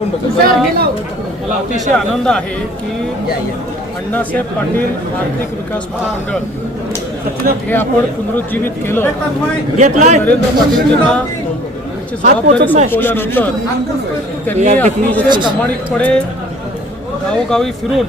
मला अतिशय आनंद आहे की अण्णासाहेब पाटील आर्थिक विकास महामंडळ हे आपण पुनरुज्जीवित केलं. नरेंद्र पाटीलजींना त्याची जबाबदारी सोपवल्यानंतर त्यांनी अतिशय प्रामाणिकपणे गावोगावी फिरून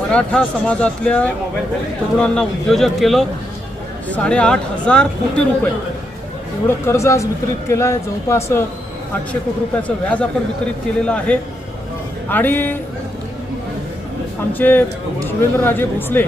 मराठा समाजातल्या तरुणांना उद्योजक केलं. साडेआठ हजार कोटी रुपये. एवढं कर्ज आज वितरित केलं आहे जवळपास आठशे कोटी रुपयाचं व्याज आपण वितरित केलेलं आहे. आणि आमचे शिवेंद्रराजे भोसले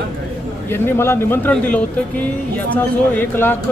यांनी मला निमंत्रण दिलं होतं की याचा जो एक लाख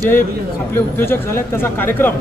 जे आपले उद्योजक झाले आहेत त्याचा कार्यक्रम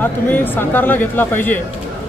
हा तुम्ही सातारला घेतला पाहिजे.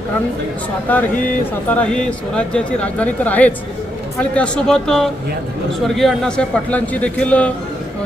कारण सातार ही सातारा ही स्वराज्याची राजधानी तर आहेच. आणि त्यासोबत स्वर्गीय अण्णासाहेब पाटलांची देखील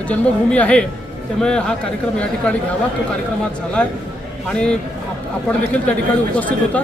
जन्मभूमी आहे. त्यामुळे हा कार्यक्रम या ठिकाणी घ्यावा. तो कार्यक्रम आज झाला आहे आणि आप- आपण देखील त्या ठिकाणी उपस्थित होता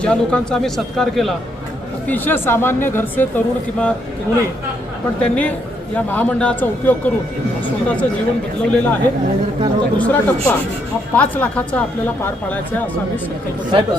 ज्या लोकांचा आम्ही सत्कार केला अतिशय सामान्य घरचे तरुण किंवा तरुणी पण त्यांनी या महामंडळाचा उपयोग करून स्वतःचं जीवन बदलवलेलं आहे. दुसरा टप्पा हा पाच लाखाचा आपल्याला पार पाडायचा आहे असं आम्ही संकल्प केला. साहेब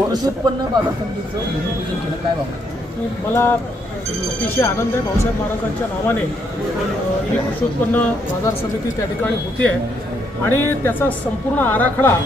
कृषी उत्पन्न बाजार समितीचं भूमिपूजन केलं काय बाबा मला अतिशय आनंद आहे भाऊसाहेब महाराजांच्या नावाने ही कृषी उत्पन्न बाजार समिती त्या ठिकाणी होती आहे. आणि त्याचा संपूर्ण आराखडा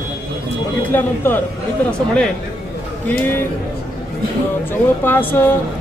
बघितल्यानंतर मी तर असं म्हणेन की जवळपास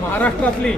महाराष्ट्रातली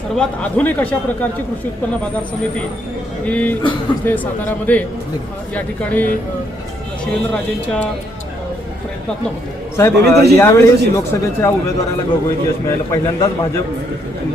सर्वात आधुनिक अशा प्रकारची कृषी उत्पन्न बाजार समिती ही इथे साताऱ्यामध्ये या ठिकाणी शिवेंद्रराजेंच्या अ, प्रयत्नातनं होते साहेब यावेळी लोकसभेच्या उमेदवाराला घोघोईत यश मिळालं. पहिल्यांदाच भाजप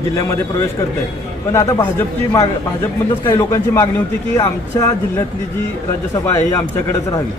जिल्ह्यामध्ये प्रवेश करत आहे पण आता भाजपची माग भाजपमधूनच काही लोकांची मागणी होती की आमच्या जिल्ह्यातली जी राज्यसभा आहे ही आमच्याकडेच राहावी.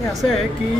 हे असं आहे की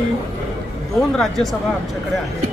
दोन राज्यसभा आमच्याकडे आहेत.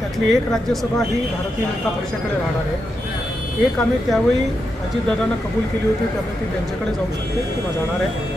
त्यातली एक राज्यसभा ही भारतीय जनता पक्षाकडे राहणार आहे. एक आम्ही त्यावेळी अजितदादांना कबूल केली होती त्यामुळे ती त्यांच्याकडे जाऊ शकते किंवा जाणार आहे.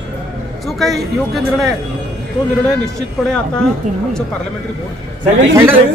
जो काही योग्य निर्णय आहे तो निर्णय निश्चितपणे आता आमचं पार्लमेंटरी बोर्ड